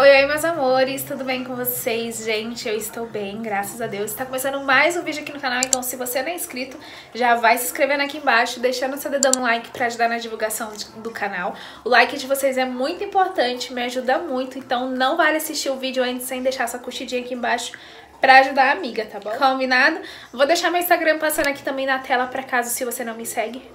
Oi, oi, meus amores, tudo bem com vocês? Gente, eu estou bem, graças a Deus. Está começando mais um vídeo aqui no canal, então se você não é inscrito, já vai se inscrevendo aqui embaixo, deixando seu dedão no like para ajudar na divulgação do canal. O like de vocês é muito importante, me ajuda muito, então não vale assistir o vídeo antes sem deixar sua curtidinha aqui embaixo pra ajudar a amiga, tá bom? Combinado? Vou deixar meu Instagram passando aqui também na tela pra caso se você não me segue,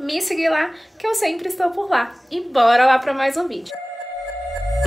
me seguir lá, que eu sempre estou por lá. E bora lá pra mais um vídeo.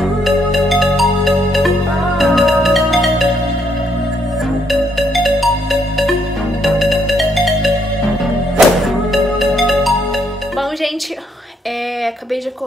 gente,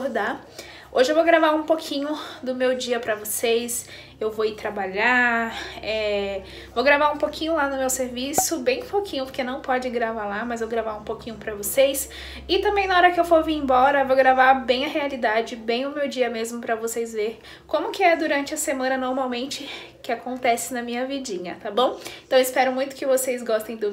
acordar. Hoje eu vou gravar um pouquinho do meu dia pra vocês. Eu vou ir trabalhar, é, vou gravar um pouquinho lá no meu serviço, bem pouquinho, porque não pode gravar lá, mas eu vou gravar um pouquinho pra vocês. E também na hora que eu for vir embora, vou gravar bem a realidade, bem o meu dia mesmo pra vocês verem como que é durante a semana normalmente que acontece na minha vidinha, tá bom? Então espero muito que vocês gostem do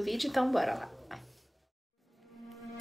vídeo, então bora lá.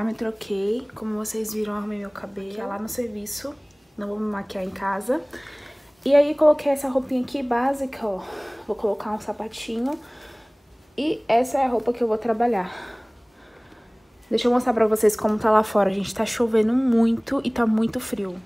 Já me troquei. Como vocês viram, arrumei meu cabelo é lá no serviço. Não vou me maquiar em casa. E aí, coloquei essa roupinha aqui básica, ó. Vou colocar um sapatinho. E essa é a roupa que eu vou trabalhar. Deixa eu mostrar pra vocês como tá lá fora. Gente, tá chovendo muito e tá muito frio.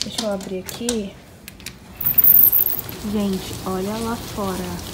Deixa eu abrir aqui. Gente, olha lá fora.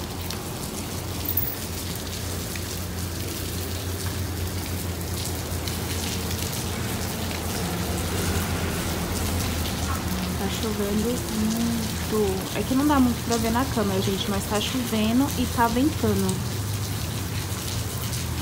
Chovendo muito. É que não dá muito pra ver na câmera, gente, mas tá chovendo e tá ventando.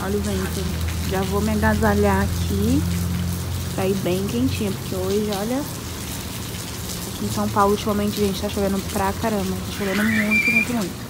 Olha o vento. Já vou me agasalhar aqui pra ir bem quentinha, porque hoje, olha... Aqui em São Paulo, ultimamente, gente, tá chovendo pra caramba. Tá chovendo muito, muito, muito.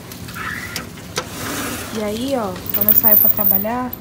E aí, ó, quando eu saio pra trabalhar,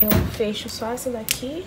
eu fecho só essa daqui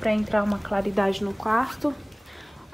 pra entrar uma claridade no quarto.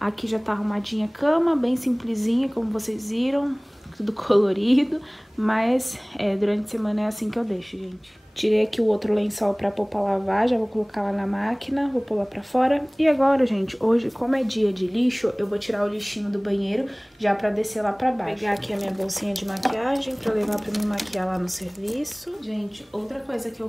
Aqui já tá arrumadinha a cama, bem simplesinha, como vocês viram. tudo colorido, mas é, durante a semana é assim que eu deixo, gente. Tirei aqui o outro lençol pra pôr pra lavar, já vou colocar lá na máquina, vou pôr lá pra fora. E agora, gente, hoje, como é dia de lixo, eu vou tirar o lixinho do banheiro já pra descer lá pra baixo. Pegar aqui a minha bolsinha de maquiagem pra levar pra me maquiar lá no serviço. Gente, outra coisa que eu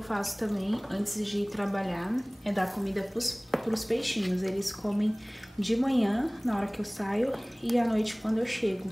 faço também, antes de ir trabalhar, é dar comida pros, pros peixinhos. Eles comem de manhã, na hora que eu saio, e à noite quando eu chego.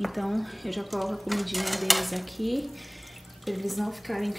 Então, eu já coloco a comidinha deles aqui, pra eles não ficarem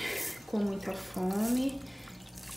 com muita fome.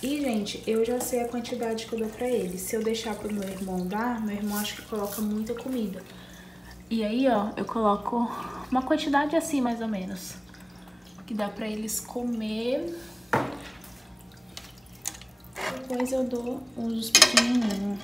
E, gente, eu já sei a quantidade que eu dou pra eles. Se eu deixar pro meu irmão dar, meu irmão acho que coloca muita comida. E aí, ó, eu coloco uma quantidade assim, mais ou menos. Que dá pra eles comer. Depois eu dou os pequenininhos.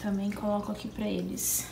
Também coloco aqui pra eles.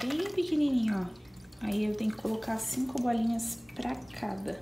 Bem pequenininho, ó. Aí eu tenho que colocar cinco bolinhas pra cada.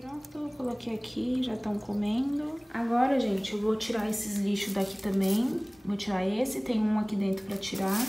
Pronto, coloquei aqui, já estão comendo. Agora, gente, eu vou tirar esses lixos daqui também. Vou tirar esse, tem um aqui dentro pra tirar.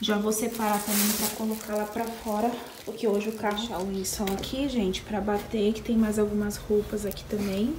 Já vou separar também pra colocar lá pra fora, porque hoje o deixar o lençol aqui, gente, pra bater, que tem mais algumas roupas aqui também.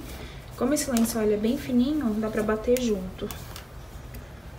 Como esse lençol é bem fininho, dá pra bater junto.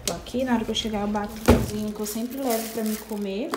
Tô aqui, na hora que eu chegar eu bato o cozinho que eu sempre levo pra me comer.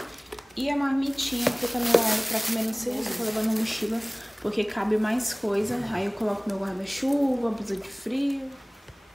E a marmitinha que eu também levo pra comer no serviço, tô levando na mochila, porque cabe mais coisa. Aí eu coloco meu guarda-chuva, blusa de frio.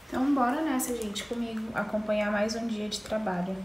Então bora nessa, gente, comigo, acompanhar mais um dia de trabalho.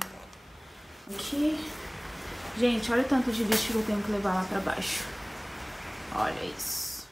Aqui. Gente, olha o tanto de bicho que eu tenho que levar lá pra baixo. Olha isso.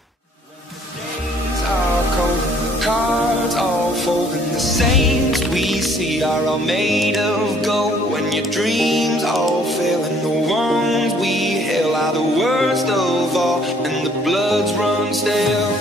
Cards all folding. The saints we see are all made of gold. When your dreams all fail and the ones we hail are the worst of all. And the bloods run stale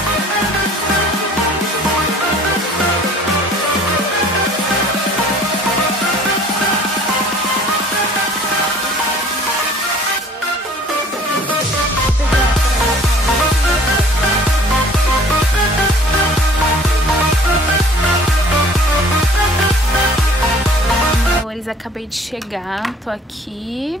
de chegar, tô aqui,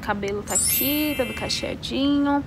cabelo tá aqui, todo cacheadinho.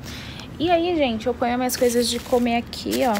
E aí, gente, eu ponho minhas coisas de comer aqui, ó.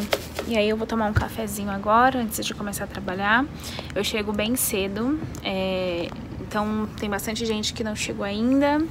E aí eu vou tomar um cafezinho agora, antes de começar a trabalhar. Eu chego bem cedo, é... então tem bastante gente que não chegou ainda.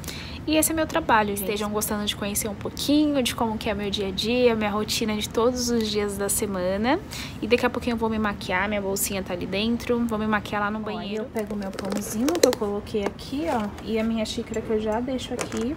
E esse é meu trabalho, gente. Estejam gostando de conhecer um pouquinho de como que é meu dia a dia, minha rotina de todos os dias da semana. E daqui a pouquinho eu vou me maquiar, minha bolsinha tá ali dentro, vou me maquiar lá no banheiro. Aí eu pego o meu pãozinho que eu coloquei aqui, ó, e a minha xícara que eu já deixo aqui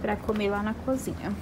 pra comer lá na cozinha.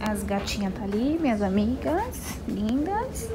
As gatinhas tá ali, minhas amigas, lindas.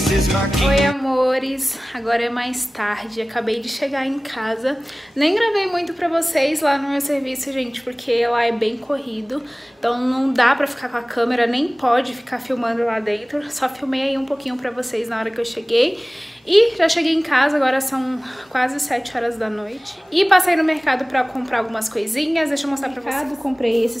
Oi amores, agora é mais tarde, acabei de chegar em casa. Nem gravei muito pra vocês lá no meu serviço, gente, porque lá é bem corrido. Então não dá pra ficar com a câmera, nem pode ficar filmando lá dentro. Só filmei aí um pouquinho pra vocês na hora que eu cheguei. E já cheguei em casa, agora são quase 7 horas da noite. E passei no mercado pra comprar algumas coisinhas, deixa eu mostrar pra vocês. comprei esse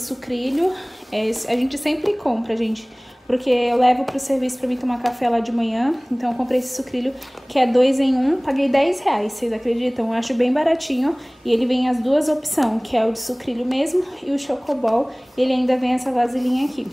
sucrilho, é, a gente sempre compra, gente. Porque eu levo pro serviço pra mim tomar café lá de manhã. Então eu comprei esse sucrilho que é dois em um. Paguei 10 reais, vocês acreditam? Eu acho bem baratinho. E ele vem as duas opções, que é o de sucrilho mesmo e o chocobol. Ele ainda vem essa vasilhinha aqui.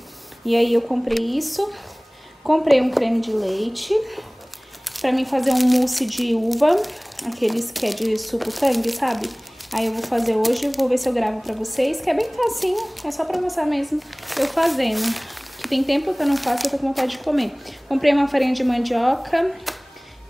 E aí eu comprei isso. Comprei um creme de leite pra mim fazer um mousse de uva, aqueles que é de suco tangue, sabe? Aí eu vou fazer hoje, vou ver se eu gravo pra vocês, que é bem facinho, é só pra mostrar mesmo eu fazendo. Tem tempo que eu não faço, eu tô com vontade de comer. Comprei uma farinha de mandioca,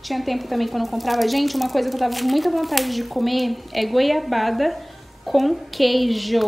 tinha tempo também que eu não comprava. Gente, uma coisa que eu tava com muita vontade de comer é goiabada com queijo.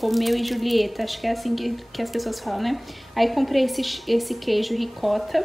Romeu e Julieta, acho que é assim que, que as pessoas falam, né? Aí comprei esse, esse queijo ricota.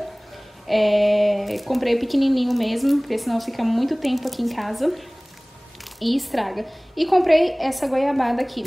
É, comprei pequenininho mesmo, porque senão fica muito tempo aqui em casa e estraga. E comprei essa goiabada aqui,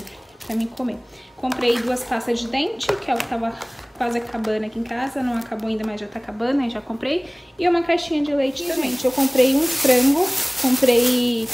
pra mim comer. Comprei duas pastas de dente, que é o que tava quase acabando aqui em casa. Não acabou ainda, mas já tá acabando, aí já comprei. E uma caixinha de leite e, também. Gente, eu comprei um frango, comprei...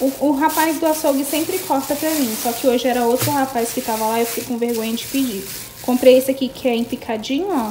O, o, rapaz do açougue sempre corta pra mim, só que hoje era outro rapaz que tava lá e eu fiquei com vergonha de pedir. Comprei esse aqui que é em picadinho, ó,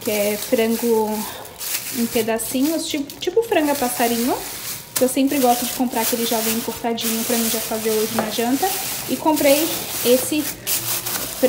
que é frango em pedacinhos, tipo, tipo frango passarinho. Eu sempre gosto de comprar aquele já vem cortadinho pra mim já fazer hoje na janta. E comprei esse,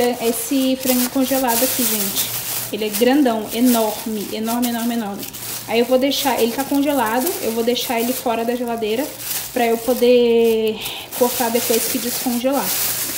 esse frango congelado aqui, gente. Ele é grandão, enorme, enorme, enorme, enorme. Aí eu vou deixar, ele tá congelado, eu vou deixar ele fora da geladeira pra eu poder cortar depois que descongelar.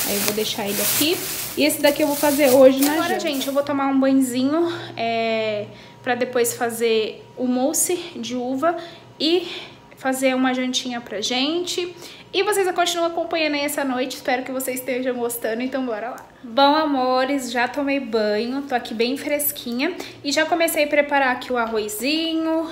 Aí eu vou deixar ele aqui. E esse daqui eu vou fazer hoje na Agora, janta. gente, eu vou tomar um banhozinho é, pra depois fazer o mousse de uva e fazer uma jantinha pra gente. E vocês continuam acompanhando aí essa noite, espero que vocês estejam gostando, então bora lá. Bom, amores, já tomei banho, tô aqui bem fresquinha e já comecei a preparar aqui o arrozinho,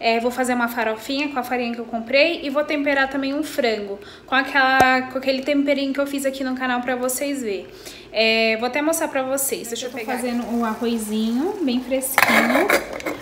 é, vou fazer uma farofinha com a farinha que eu comprei e vou temperar também um frango com, aquela, com aquele temperinho que eu fiz aqui no canal pra vocês verem. É, vou até mostrar pra vocês. Deixa eu, eu tô fazendo aqui. um arrozinho bem fresquinho.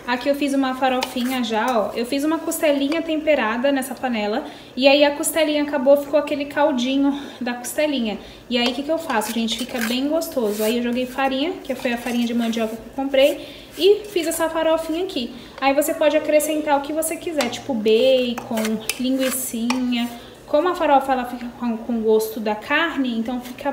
Aqui eu fiz uma farofinha já, ó. Eu fiz uma costelinha temperada nessa panela. E aí a costelinha acabou, ficou aquele caldinho da costelinha. E aí o que, que eu faço, gente? Fica bem gostoso. Aí eu joguei farinha, que foi a farinha de mandioca que eu comprei. E fiz essa farofinha aqui. Aí você pode acrescentar o que você quiser, tipo bacon, linguiçinha como a farofa ela fica com, com gosto da carne, então fica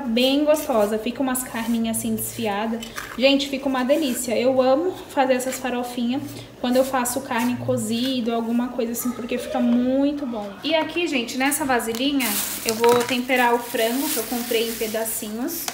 bem gostosa. Fica umas carninhas assim desfiadas. Gente, fica uma delícia. Eu amo fazer essas farofinhas quando eu faço carne cozida, alguma coisa assim, porque fica muito bom. E aqui, gente, nessa vasilhinha, eu vou temperar o frango que eu comprei em pedacinhos.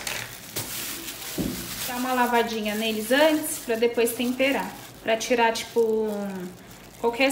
Dar uma lavadinha neles antes, pra depois temperar. Pra tirar, tipo, qualquer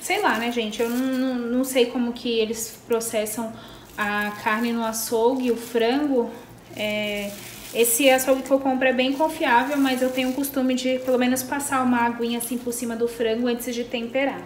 sei lá, né, gente? Eu não, não sei como que eles processam a carne no açougue, o frango. É, esse açougue que eu compro é bem confiável, mas eu tenho o costume de pelo menos passar uma aguinha assim por cima do frango antes de temperar.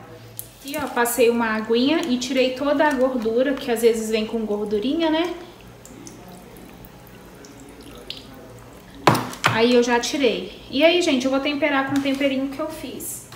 E ó, passei uma aguinha e tirei toda a gordura, que às vezes vem com gordurinha, né? Aí eu já tirei. E aí, gente, eu vou temperar com o temperinho que eu fiz.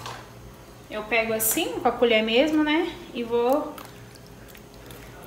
Eu pego assim, com a colher mesmo, né? E vou...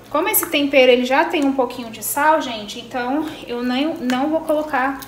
Como esse tempero ele já tem um pouquinho de sal, gente, então eu nem, não vou colocar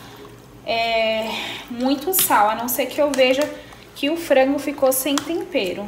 é, muito sal, a não ser que eu veja que o frango ficou sem tempero.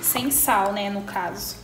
Sem sal, né, no caso.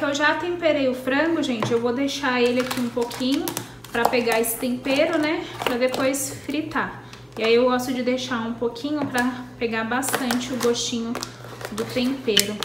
Que eu já temperei o frango, gente, eu vou deixar ele aqui um pouquinho pra pegar esse tempero, né? Pra depois fritar. E aí eu gosto de deixar um pouquinho pra pegar bastante o gostinho do tempero.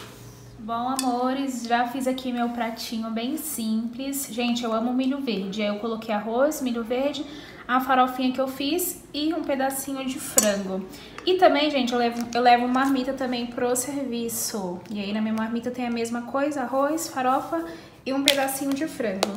Bom, amores, já fiz aqui meu pratinho bem simples. Gente, eu amo milho verde. Aí eu coloquei arroz, milho verde, a farofinha que eu fiz e um pedacinho de frango. E também, gente, eu levo, eu levo marmita também pro serviço. E aí na minha marmita tem a mesma coisa, arroz, farofa e um pedacinho de frango.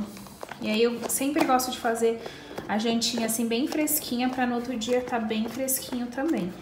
E aí eu sempre gosto de fazer a jantinha assim bem fresquinha pra no outro dia tá bem fresquinho também.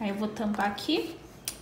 Aí eu vou tampar aqui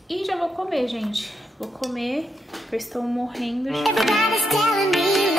e já vou comer, gente. Vou comer, eu estou morrendo de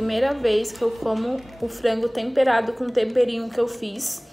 primeira vez que eu como o frango temperado com o temperinho que eu fiz.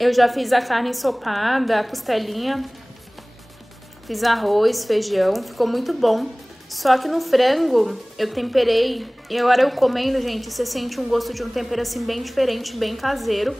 Eu já fiz a carne ensopada, a costelinha, fiz arroz, feijão, ficou muito bom. Só que no frango eu temperei e agora eu comendo, gente, você sente um gosto de um tempero assim bem diferente, bem caseiro.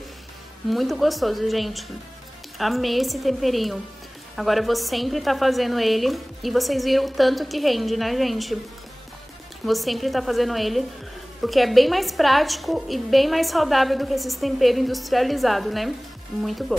Muito gostoso, gente. Amei esse temperinho. Agora eu vou sempre estar tá fazendo ele e vocês viram o tanto que rende, né, gente? Vou sempre estar tá fazendo ele porque é bem mais prático e bem mais saudável do que esses temperos industrializados, né? Muito bom.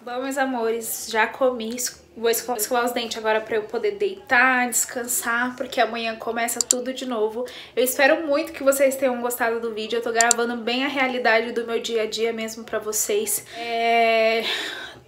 Bom, meus amores, já comi. Vou escovar os dentes agora pra eu poder deitar, descansar, porque amanhã começa tudo de novo. Eu espero muito que vocês tenham gostado do vídeo. Eu tô gravando bem a realidade do meu dia a dia mesmo pra vocês. É...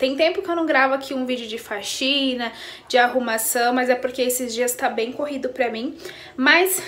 Tem tempo que eu não gravo aqui um vídeo de faxina, de arrumação, mas é porque esses dias tá bem corrido pra mim. Mas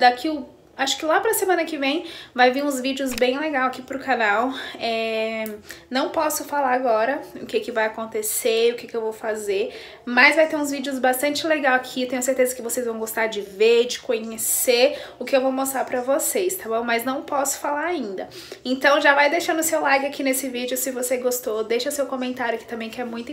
daqui o Acho que lá pra semana que vem vai vir uns vídeos bem legal aqui pro canal. É... Não posso falar agora o que, que vai acontecer, o que, que eu vou fazer, mas vai ter uns vídeos bastante legal aqui. Tenho certeza que vocês vão gostar de ver, de conhecer o que eu vou mostrar pra vocês, tá bom? Mas não posso falar ainda. Então já vai deixando seu like aqui nesse vídeo se você gostou. Deixa seu comentário aqui também, que é muito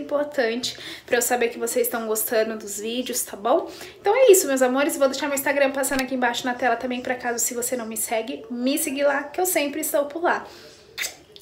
importante pra eu saber que vocês estão gostando dos vídeos, tá bom? Então é isso, meus amores. Vou deixar meu Instagram passando aqui embaixo na tela também pra caso se você não me segue, me seguir lá, que eu sempre estou por lá.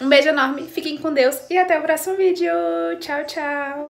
Um beijo enorme, fiquem com Deus e até o próximo vídeo. Tchau, tchau!